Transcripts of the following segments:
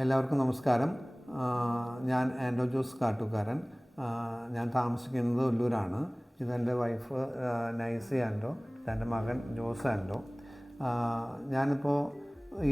എല്ലാവർക്കും നമസ്കാരം. ഞാൻ ആൻഡോ ജോസ് കാട്ടുകാരൻ. ഞാൻ താമസിക്കുന്നത് ഒല്ലൂരാണ് ഇതെന്റെ വൈഫ് നൈസി ആൻഡോ ഇതെന്റെ മകൻ ജോസ് ആൻഡോ ഞാനിപ്പോൾ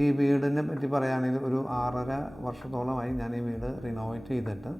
ഈ വീടിനെ പറ്റി പറയുകയാണെങ്കിൽ ഒരു ആറര വർഷത്തോളമായി ഞാൻ ഈ വീട് റിനോവേറ്റ് ചെയ്തിട്ട്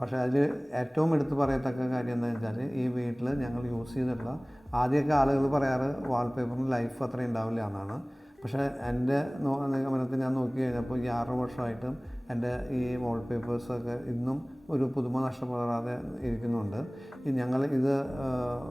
പക്ഷേ അതിൽ ഏറ്റവും എടുത്തു പറയത്തക്ക കാര്യം എന്താ വെച്ചാൽ ഈ വീട്ടിൽ ഞങ്ങൾ യൂസ് ചെയ്തിട്ടുള്ള ആദ്യമൊക്കെ ആളുകൾ പറയാറ് വാൾപേപ്പറിന് ലൈഫ് അത്രയും ഉണ്ടാവില്ല എന്നാണ്. പക്ഷേ എന്റെ നിഗമനത്തിൽ ഞാൻ നോക്കി കഴിഞ്ഞപ്പോൾ ഈ ആറ് വർഷമായിട്ടും എന്റെ ഈ വാൾപേപ്പേഴ്സൊക്കെ ഇന്നും ഒരു പുതുമ നഷ്ടപ്പെടാതെ ഇരിക്കുന്നുണ്ട്. ഞങ്ങൾ ഇത്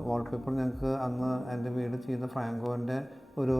വാൾപേപ്പർ ഞങ്ങൾക്ക് അന്ന് എന്റെ വീട് ചെയ്ത ഫ്രാങ്കോന്റെ ഒരു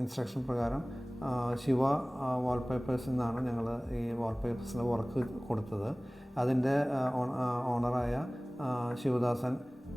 ഇൻസ്ട്രക്ഷൻ പ്രകാരം ശിവ വാൾപേപ്പേഴ്സിൽ നിന്നാണ് ഞങ്ങൾ ഈ വാൾപേപ്പേഴ്സിന്റെ വർക്ക് കൊടുത്തത്. അതിന്റെ ഓണറായ ശിവദാസൻ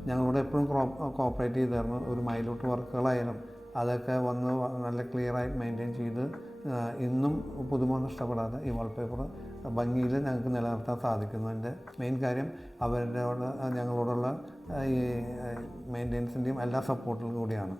ഞങ്ങളോട് എപ്പോഴും കോപ്പറേറ്റ് ചെയ്തായിരുന്നു. ഒരു മൈലോട്ട് വർക്കുകളായാലും അതൊക്കെ വന്ന് നല്ല ക്ലിയറായി മെയിന്റെയിൻ ചെയ്ത് ഇന്നും പുതുമ നഷ്ടപ്പെടാതെ ഈ വാൾപേപ്പർ ഭംഗിയിൽ ഞങ്ങൾക്ക് നിലനിർത്താൻ സാധിക്കുന്നതിന്റെ മെയിൻ കാര്യം അവരുടെ ഞങ്ങളോടുള്ള ഈ മെയിന്റെനൻസിന്റെയും എല്ലാ സപ്പോർട്ടിലും കൂടിയാണ്.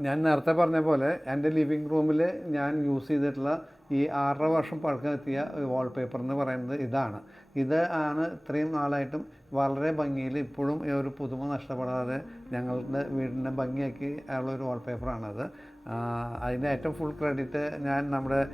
ഞാൻ നേരത്തെ പറഞ്ഞ പോലെ എന്റെ ലിവിങ് റൂമിൽ ഞാൻ യൂസ് ചെയ്തിട്ടുള്ള ഈ ആറര വർഷം പഴക്കമെത്തിയ വാൾപേപ്പർ എന്ന് പറയുന്നത് ഇതാണ്. ഇത് ആണ് ഇത്രയും നാളായിട്ടും വളരെ ഭംഗിയിൽ ഇപ്പോഴും ഒരു പുതുമ നഷ്ടപ്പെടാതെ ഞങ്ങളുടെ വീടിനെ ഭംഗിയാക്കി ഉള്ള ഒരു വാൾപേപ്പറാണത് അതിന്റെ ഏറ്റവും ഫുൾ ക്രെഡിറ്റ് ഞാൻ നമ്മുടെ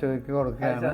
ഷോയ്ക്ക് കൊടുക്കുകയാണ്.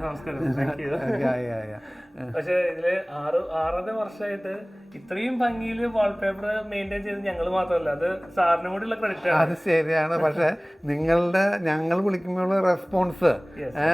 പക്ഷേ. ഇതിൽ ആറ് ആറര വർഷമായിട്ട് ഇത്രയും ഭംഗിയിൽ വാൾപേപ്പർ മെയിന്റെയിൻ ചെയ്ത് ഞങ്ങൾ മാത്രമല്ല അത് സാറിനും കൂടിയുള്ള ക്രെഡിറ്റ് അത് ശരിയാണ്. പക്ഷേ നിങ്ങളുടെ ഞങ്ങൾ വിളിക്കുമ്പോൾ റെസ്പോൺസ്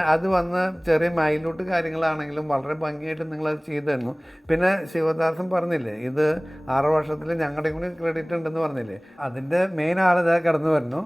അത് വന്ന് ചെറിയ മൈലൂട്ട് കാര്യങ്ങളാണെങ്കിലും വളരെ ഭംഗിയായിട്ട് നിങ്ങൾ അത് ചെയ്തു തരുന്നു പിന്നെ ശിവദാസൻ പറഞ്ഞില്ലേ ഇത് ആറ് വർഷത്തിൽ ഞങ്ങളുടെ കൂടി ക്രെഡിറ്റ് ഉണ്ടെന്ന് പറഞ്ഞില്ലേ? അതിന്റെ മെയിൻ ആൾ ഇതാ കടന്നു വരുന്നു.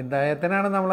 ഇദ്ദേഹത്തിനാണ് നമ്മൾ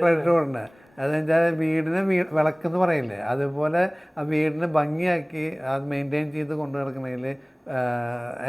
ക്രെഡിറ്റ് കൊടുക്കുന്നത് അതെന്ന് വെച്ചാൽ വീടിന് വീ വിളക്കെന്ന് പറയില്ലേ? അതുപോലെ ആ വീടിന് ഭംഗിയാക്കി അത് മെയിന്റെയിൻ ചെയ്ത് കൊണ്ടു നടക്കുന്നതിൽ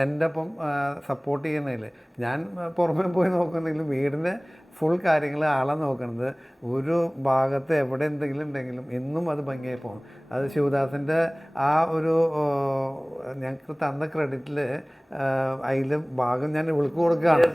എന്റെ ഒപ്പം സപ്പോർട്ട് ചെയ്യുന്നതിൽ ഞാൻ പുറമേ പോയി നോക്കുന്നെങ്കിലും വീടിന്റെ ഫുൾ കാര്യങ്ങൾ ആളെ നോക്കുന്നത് ഒരു ഭാഗത്ത് എവിടെ എന്തെങ്കിലും ഉണ്ടെങ്കിലും എന്നും അത് ഭംഗിയായി പോകും അത് ശിവദാസിന്റെ ആ ഒരു ഞങ്ങൾക്ക് തന്ന ക്രെഡിറ്റിൽ അതിൽ ഭാഗം ഞാൻ വിളിക്കു കൊടുക്കുകയാണ്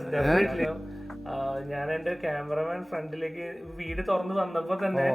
ഞാൻ എന്റെ ക്യാമറമാൻ ഫ്രണ്ടിലേക്ക് വീട് തുറന്നു തന്നപ്പോ തന്നെ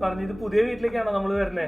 പറഞ്ഞു ഇത് പുതിയ വീട്ടിലേക്കാണോ നമ്മൾ വരുന്നേ?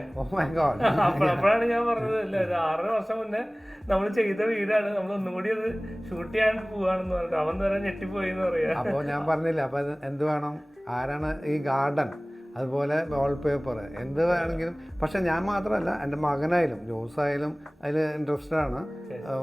ഗോഡ് അപ്പോഴാണ് ഞാൻ പറഞ്ഞത് ഇല്ല ഒരു ആറര വർഷം മുന്നേ നമ്മൾ ചെയ്ത വീടാണ്. നമ്മൾ ഒന്നും കൂടി അത് ഷൂട്ട് ചെയ്യാൻ പോവാണെന്ന് പറഞ്ഞിട്ട് അവൻ തന്നെ ഞെട്ടിപ്പോയി എന്ന് പറയാ. അപ്പൊ ഞാൻ പറഞ്ഞില്ല അപ്പൊ എന്ത് വേണം? ആരാണ് ഈ ഗാർഡൻ? അതുപോലെ വാൾപേപ്പർ എന്ത് വേണമെങ്കിലും. പക്ഷെ ഞാൻ മാത്രമല്ല എന്റെ മകനായാലും ജോസായാലും അതിൽ ഇൻട്രസ്റ്റഡ് ആണ്.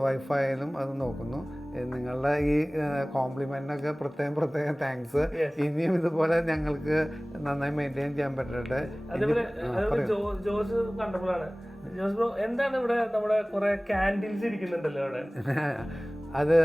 വൈഫായാലും അത് നോക്കുന്നു. നിങ്ങളുടെ ഈ കോംപ്ലിമെന്റിനൊക്കെ പ്രത്യേകം പ്രത്യേകം താങ്ക്സ് ഇനിയും ഇതുപോലെ ഞങ്ങൾക്ക് നന്നായി മെയിന്റെയിൻ ചെയ്യാൻ പറ്റട്ടെ. ജോസ് കണ്ടപ്പോഴാണ്. ജോസ് ബ്രോ എന്താണ് ഇവിടെ നമ്മുടെ കുറെ ക്യാൻഡിൽസ് ഇരിക്കുന്നുണ്ടല്ലോ അവിടെ? അത്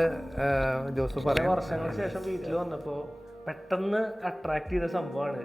ജോസ് പറയാം. വർഷങ്ങൾക്ക് ശേഷം വീട്ടിൽ വന്നപ്പോ പെട്ടെന്ന് അട്രാക്ട് ചെയ്ത സംഭവമാണ്.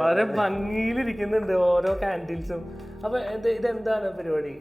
വളരെ ഭംഗിയിലിരിക്കുന്നുണ്ട് ഓരോ കാൻഡിൽസും അപ്പൊ ഇത് ഇതെന്താണ് പരിപാടി?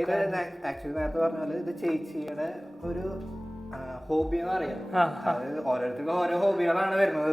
ഇത് ആക്ച്വലി നേരത്തെ പറഞ്ഞ പോലെ ഇത് ചേച്ചിയുടെ ഒരു ഹോബി എന്ന് പറയാം അതായത് ഓരോരുത്തർക്കും ഓരോ ഹോബികളാണ് വരുന്നത്.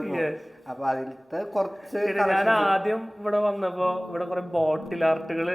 അപ്പൊ അതിലത്തെ കുറച്ച് ഞാൻ ആദ്യം ഇവിടെ വന്നപ്പോ ഇവിടെ കുറെ ബോട്ടിൽ ആർട്ടുകൾ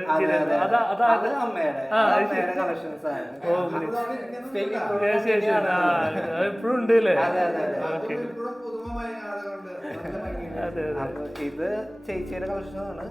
ഇപ്പോഴും ഉണ്ട് അല്ലേ? ഇത് ചേച്ചിയുടെ കളക്ഷനാണ്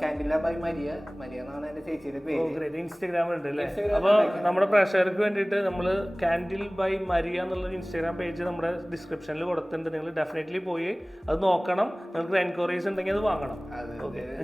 കാൻഡില ബൈ മരിയ മരിയ എന്നാണ് എന്റെ ചേച്ചിയുടെ പേര്. ഇൻസ്റ്റാഗ്രാം ഉണ്ട് അല്ലേ? അപ്പൊ നമ്മുടെ പ്രേക്ഷകർക്ക് വേണ്ടിയിട്ട് നമ്മൾ കാൻഡിൽ ബൈ മരിയ എന്നുള്ള ഇൻസ്റ്റാഗ്രാം പേജ് നമ്മുടെ ഡിസ്ക്രിപ്ഷനിൽ കൊടുത്തിട്ടുണ്ട്. നിങ്ങൾ ഡെഫിനറ്റ്ലി പോയി അത് നോക്കണം. നിങ്ങൾക്ക് എൻക്വയറീസ് ഉണ്ടെങ്കിൽ അത് വാങ്ങണം.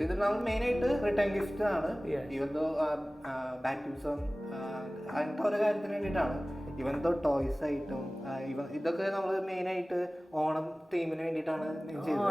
ഇത് നമ്മൾ മെയിൻ ആയിട്ട് റിട്ടേൺ ഗിഫ്റ്റ് ആണ്. ദോ ബാറ്റ്യൂസം അങ്ങനത്തെ ഓരോ കാര്യത്തിന് വേണ്ടിയിട്ടാണ്. ഇവൻ ദോ ടോയ്സ് ആയിട്ടും ഇവ ഇതൊക്കെ നമ്മൾ മെയിൻ ആയിട്ട് ഓണം തീമിന് വേണ്ടിയിട്ടാണ്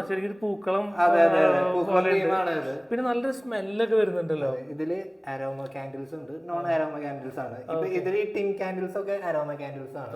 ശരിക്കും പൂക്കളം അതെ അതെ പൂക്കളം തീമാണ് ഇത്. പിന്നെ നല്ലൊരു സ്മെല്ലൊക്കെ വരുന്നുണ്ടല്ലോ. ഇതിൽ അരോമ കാൻഡിൽസ് ഉണ്ട്. നോൺ അരോമ കാൻഡിൽസ് ആണ്. ഇപ്പൊ ഇതിൽ ടിൻ കാൻഡിൽസ് ഒക്കെ അരോമ കാൻഡിൽസ് ആണ്.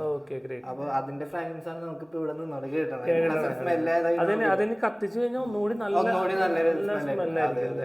അപ്പൊ അതിന്റെ ഫ്രാഗ്രൻസ് ആണ് നമുക്ക് ഇപ്പൊ ഇവിടെ നിന്നോട് കിട്ടണം അതിന് കത്തിച്ചു കഴിഞ്ഞാൽ ഒന്നുകൂടി നല്ല ഒന്നുകൂടി നല്ല സ്മെല്ലായിരിക്കും.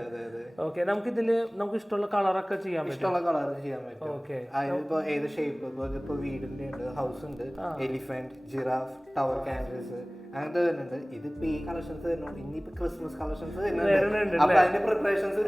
ഓക്കെ നമുക്ക് ഇതിൽ നമുക്ക് ഇഷ്ടമുള്ള കളറൊക്കെ ചെയ്യാൻ പറ്റും ഇഷ്ടമുള്ള കളർ ചെയ്യാൻ പറ്റും. ഓക്കെ അതിനിപ്പോ ഏത് ഷേപ്പ് ഇപ്പൊ വീടിന്റെ ഉണ്ട് ഹൗസ് ഉണ്ട് എലിഫന്റ് ജിറാഫ് ടവർ കാൻഡൽസ് അങ്ങനത്തെ വരുന്നുണ്ട്. ഇതിപ്പോ ഈ കളക്ഷൻസ് വരുന്നുണ്ട്. ഇനിയിപ്പോ ക്രിസ്മസ് കളക്ഷൻസ് വരുന്നുണ്ട്. അപ്പൊ അതിന്റെ preparations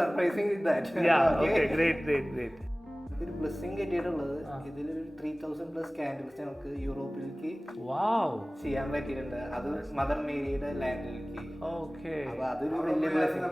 surprising great great great ഒരു ബ്ലെസ്സിങ് കിട്ടിയിട്ടുള്ളത് ഇതിലൊരു ത്രീ തൗസൻഡ് പ്ലസ് കാൻഡിൽസ് നമുക്ക് യൂറോപ്പിലേക്ക് വാവ് ചെയ്യാൻ പറ്റിയിട്ടുണ്ട്. അത് മദർ മേരിയുടെ ലാൻഡിലേക്ക് ഓക്കെ അപ്പൊ അതൊരു വലിയ ബ്ലെസ്സിങ്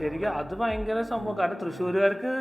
ശരിക്കും അത് ഭയങ്കര സംഭവം. കാരണം തൃശ്ശൂരുകാർക്ക്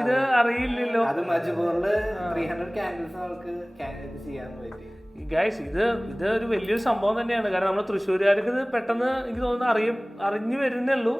ഇത് അറിയില്ലല്ലോ. അത് മജുബോറിൽ ത്രീ ഹൺഡ്രഡ് കാൻഡിൽസ് നമുക്ക് കാൻഡിൽസ് ഇത് ചെയ്യാൻ പറ്റി. ഗൈസ് ഇത് ഇത് ഒരു വലിയൊരു സംഭവം തന്നെയാണ്. കാരണം നമ്മൾ തൃശ്ശൂരുകാർക്ക് ഇത് പെട്ടെന്ന് എനിക്ക് തോന്നുന്നു അറിയും അറിഞ്ഞു വരുന്നേ ഉള്ളൂ.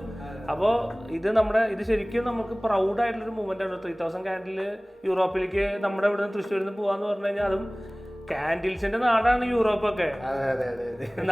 അപ്പോൾ ഇത് നമ്മുടെ ഇത് ശരിക്കും നമുക്ക് പ്രൗഡ് മൂവ്മെന്റ് ആണ്. ത്രീ തൗസൻഡ് ക്യാൻഡിൽ യൂറോപ്പിലേക്ക് നമ്മുടെ ഇവിടെ നിന്ന് തൃശ്ശൂരിൽ നിന്ന് പോകാന്ന് പറഞ്ഞു കഴിഞ്ഞാൽ അതും കാൻഡിൽസിന്റെ നാടാണ് യൂറോപ്പൊക്കെ.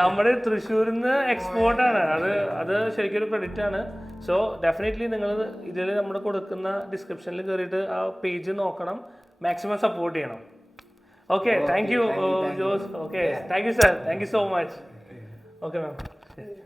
നമ്മുടെ തൃശ്ശൂരിൽ നിന്ന് എക്സ്പോർട്ട് ആണ്. അത് അത് ശരിക്കും ഒരു ക്രെഡിറ്റ് ആണ്. സോ ഡെഫിനറ്റ്ലി നിങ്ങൾ ഇതിൽ നമ്മൾ കൊടുക്കുന്ന ഡിസ്ക്രിപ്ഷനിൽ കയറിയിട്ട് ആ പേജ് നോക്കണം. മാക്സിമം സപ്പോർട്ട് ചെയ്യണം. Okay, thank you, thank you, uh, thank you. Jose. Okay, yeah. thank you, sir. Thank you so much. Okay, ma'am.